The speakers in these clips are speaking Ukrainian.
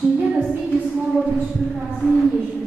чи є на світі слово більш прекрасне і ніжне?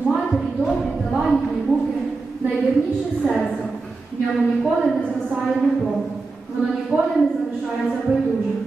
У матері добрі та лагідні муки, найвірніше серце. В ньому ніколи не згасає любов, воно ніколи не залишається байдужим.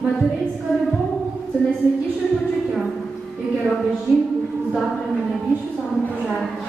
Материнська любов це найсвятіше почуття, яке робить жінку здатною на найбільшу самопожертву.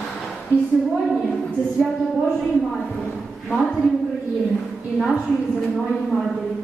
І сьогодні це свято Божої Матері, Матері України і нашої земної матері.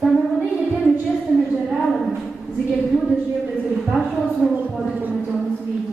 Саме вони є тими чистими джерелами, з яких люди живляться від першого свого подиху на цьому світі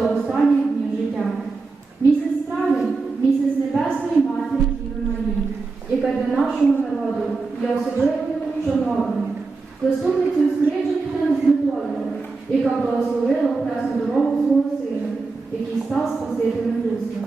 до останніх днів життя. Місяць травень – місяць Небесної Матері Діви Марії, яка для нашого народу є особливою шанованою, заступницею скрижень та знедолених, яка благословила хресну дорогу свого сина, який став Спасителем людства.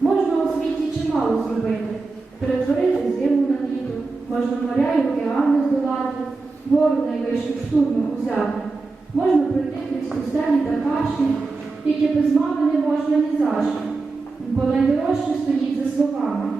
Можна у світі чимало зробити, перетворити зиму на літо, можна моря й океани здолати, гору найвищих штурмом узяти, можна пройти крізь пустелі та каші, які без мами не можна ні за що. Бо найдорожче стоїть за словами.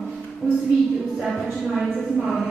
У світі усе починається з мами.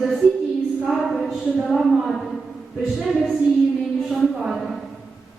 За всі ті скарби, що дала мати, прийшли ми всі її нині шанувати.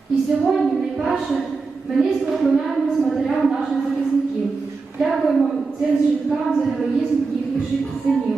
І сьогодні, найперше, ми низько вклоняємось матерям наших захисників. Дякуємо цим жінкам за героїзм їхніх синів,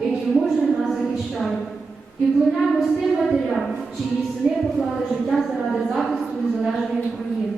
які мужньо нас захищають. І вклоняємось тим матерям, чиї сини поклали життя заради захисту незалежної України.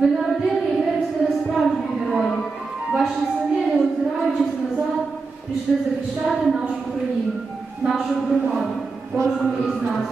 Ви народили і виростили справжніх героїв. Ваші сини, не озираючись назад, пішли захищати нашу країну, нашу громаду, кожного із нас.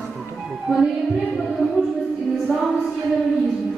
Вони є прикладом мужності, незламності і героїзму.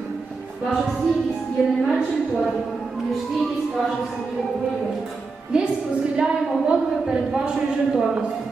Ваша стійкість є не меншим подвигом, ніж стійкість ваших синів у бою. Низько схиляємо голови перед вашою жертовністю.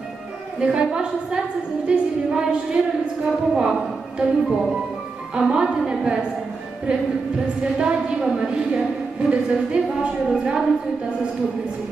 Нехай ваше серце завжди зігріває щира людська повага та любов, а Мати Небесна, Пресвята Діва Марія буде завжди вашою розрадницею та заступницею.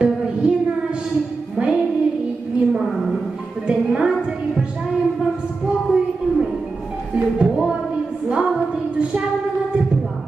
Дорогі наші, милі рідні мами, в День Матері бажаємо вам спокою і миру, любові, злагоди і душевного тепла.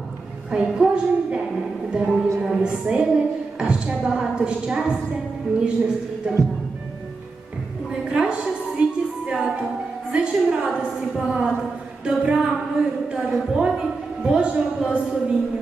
Хай кожен день дарує нові сили, а ще багато щастя, ніжності і добра. Найкраще в світі свято, зичим радості багато, добра, миру та любові, Божого благословіння.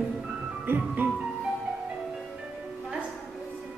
Вас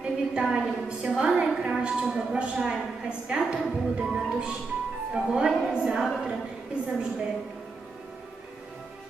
ми вітаємо, всього найкращого бажаємо, хай свято буде на душі. Сьогодні, завтра і завжди.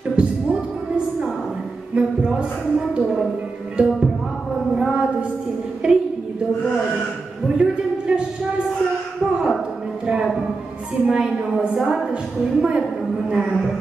Щоб смутку не знали, ми просимо долі, добра вам радості, рідні доволі, бо людям для щастя багато треба, сімейного затишку і мирного неба.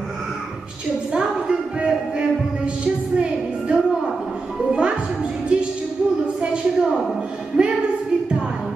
Щоб завжди ви, ви були щасливі, здорові, у вашому житті щоб було все чудово. Ми вас вітаємо.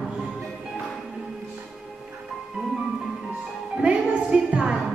Ми вас вітаємо,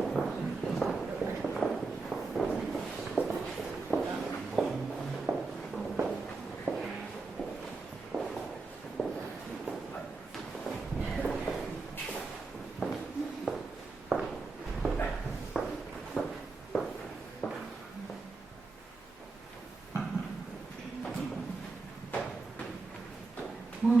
Мамо,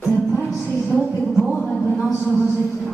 це перший дотик Бога до нашого життя.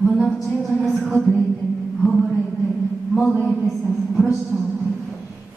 Вона вчила нас ходити, говорити, молитися, прощати.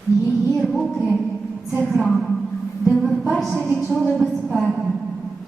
Її руки це храм, де ми вперше відчули безпеку.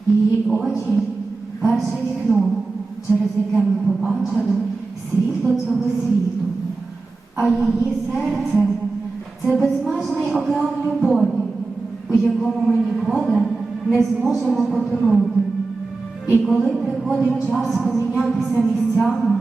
Її очі перше вікно, через яке ми побачили світло цього світу. А її серце це безмежний океан любові, у якому ми ніколи не зможемо потонути. І коли приходить час помінятися місцями,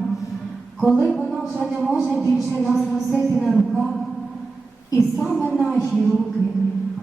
коли вона вже не може більше нас носити на руках, і саме наші руки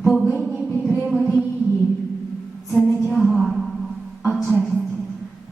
повинні підтримати її. Це не тягар, а честь.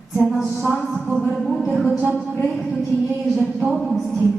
Це наш шанс повернути хоча б крихту тієї жертовності,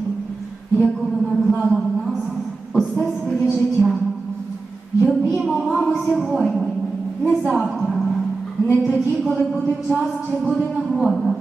яку вона вклала в нас усе своє життя. Любімо маму сьогодні, не завтра, не тоді, коли буде час чи буде нагода.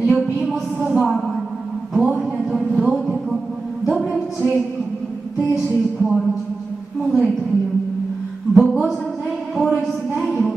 Любімо словами, поглядом, дотиком, добрим вчинком, тишею поруч, молитвою. Бо кожен день поруч з нею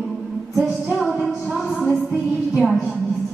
це ще один шанс нести їй вдячність.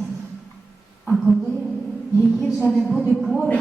А коли її вже не буде поруч,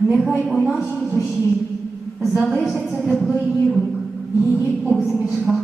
нехай у нашій душі залишиться тепло її рук, її усмішка,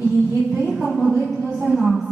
її тиха молитва за нас.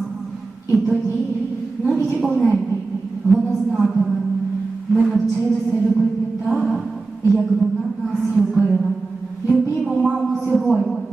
І тоді, навіть у небі, вона знатиме, ми навчилися любити так, як вона нас любила. Любімо маму сьогодні.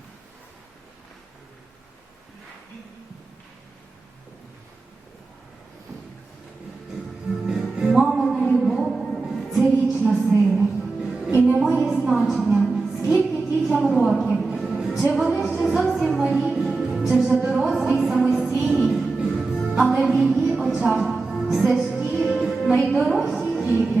діти.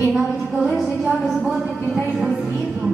І навіть коли життя розводить дітей по світу,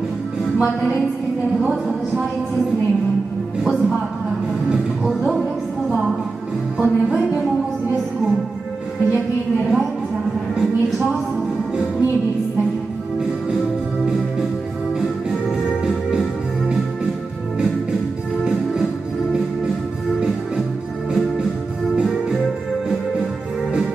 материнське тепло залишається з ними.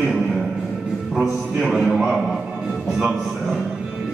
прости мене, прости мене, мама, за все.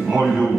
Молю.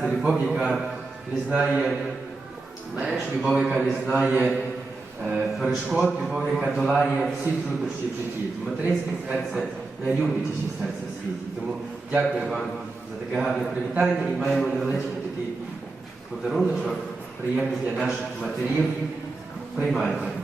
Це любов, яка не знає меж, любов, яка не знає е, перешкод, любов, яка долає всі труднощі в житті. Материнське серце найлюбітіше серце в світі. Тому дякую вам за таке гарне привітання і маємо невеличкий такий подаруночок, приємний для наших матерів. Приймайте.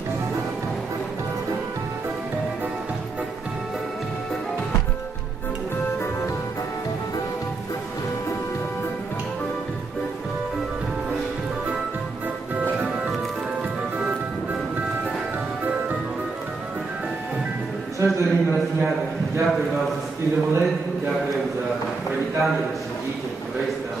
Ж, дорогі братяни, дякую вам за спільну молитву, дякую за привітання нашим дітям, туристам.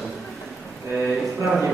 Е, і справді,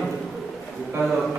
напевно,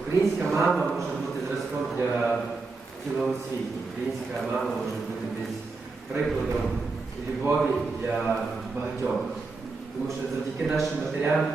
українська мама може бути зразком для цілого світу. Українська мама може бути десь прикладом любові для багатьох. Тому що завдяки нашим матерям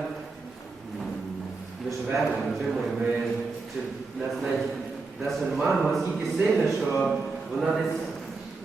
ми живемо, ми ми нас навіть наша мама настільки сильна, що вона десь,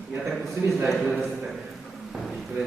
я так по собі знаю, коли нас так, коли,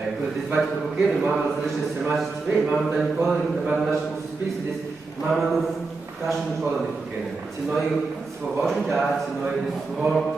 е, коли десь батько покинув, мама залишилася з дітьми, мама та ніколи, напевно, в нашому суспільстві десь мама ну, каже ніколи не покине. Ціною свого життя, ціною свого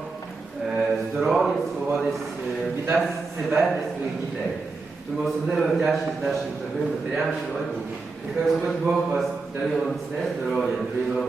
е, здоров'я, свого десь е, віддасть себе для своїх дітей. Тому особливо вдячність нашим дорогим матерям сьогодні. Нехай Господь Бог вас дарує вам міцне здоров'я, дарує вам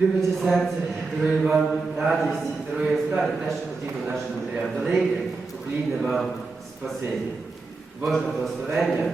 любляче серце, дарує вам радість, дарує справді те, що потрібно нашим матерям. Велике, поклінне вам спасення. Боже благословення.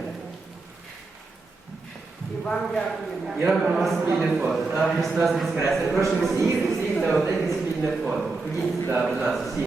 І вам дякую. І робимо вас спільне фото. Там Христос Воскрес. Прошу всіх, всіх на один спільне фото. Ходіть сюди будь нас, всі.